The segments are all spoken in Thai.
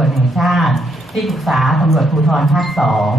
วจแห่งชาติ ที่ปรึกษาตำรวจภูธรภาคสอง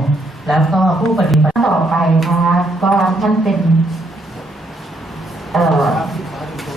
แล้วก็ผู้ปฏิบัติต่อไปนะคะก็ท่านเป็น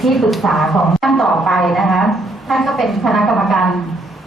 ที่ปรึกษาของท่านต่อไปนะคะท่านก็เป็นคณะกรรมการ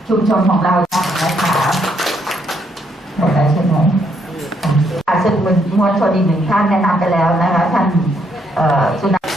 ชุมชนของเรานะคะหมดแล้วใช่ไหมอาซึ่งมวลมวลชนอีกหนึ่งท่านแนะนำไปแล้วนะคะท่านสุนัน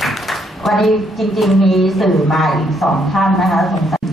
วันนี้จริง ๆ มีสื่อมาอีกสองท่านนะคะสงสัย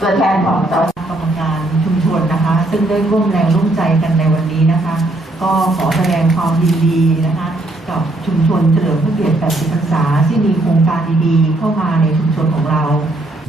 ตัวแทนของสกรรมการชุมชนนะคะ ซึ่งได้ร่วมแรงร่วมใจกันในวันนี้นะคะ ก็ขอแสดงความยินดีนะคะ กับชุมชนเฉลิมพระเกียรติ 80 พรรษาที่มีโครงการดีๆ เข้ามาในชุมชนของเรา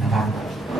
นะครับ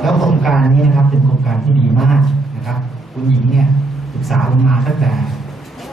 แล้วโครงการนี้นะครับเป็นโครงการที่ดีมากนะครับ คุณหญิงเนี่ยศึกษาลงมาตั้งแต่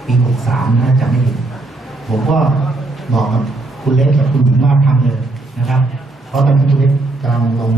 ปี 63 นะจะไม่ผิดผมก็บอกกับคุณเล็กกับคุณหญิงว่าทำเลยนะครับ เพราะตอนนี้คุณเล็กกำลังลง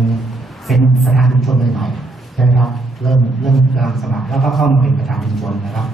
เป็นประธานชุมชนใหม่ๆใช่ไหมครับ เริ่มเริ่มกำลังสมัครแล้วก็เข้ามาเป็นประธานชุมชนนะครับ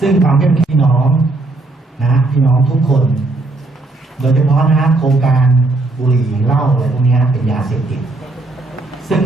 ซึ่งความเป็นพี่น้องนะพี่น้องทุกคน โดยเฉพาะนะโครงการบุหรี่เหล้าอะไรพวกนี้เป็นยาเสพติดซึ่ง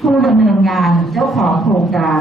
ผู้ดำเนินงานเจ้าของโครงการ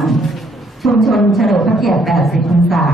ชุมชนเฉลิมพระเกียรติ 80พรรษา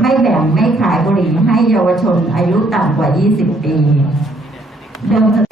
ไม่แบ่งไม่ขายบุหรี่ให้เยาวชนอายุต่ำกว่า 20 ปี เดิมจะ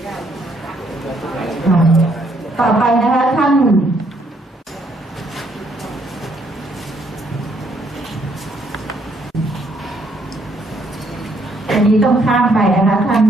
ต่อไปนะคะท่านอันนี้ต้องข้ามไปนะคะท่าน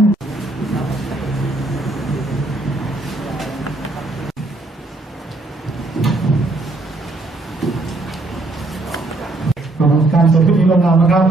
ของการเสร็จพิธีลงนามนะครับ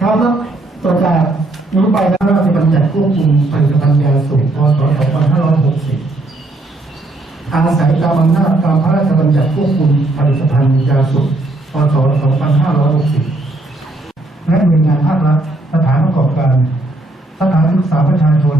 ครับต่อจากนี้ไปนะพระราชบัญญัติควบคุมผลิตภัณฑ์ยาสู อาศัยตามอำนาจตามพระราชบัญญัติควบคุมผลิตภัณฑ์ยาสูบพศ 2560 และหน่วยงานภาครัฐสถานประกอบการ สถานศึกษาประชาชน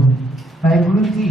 ในพื้นที่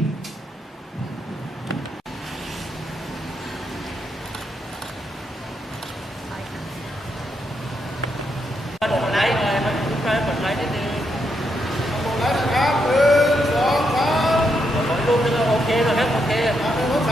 กระโอเคนะครับ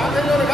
Atención,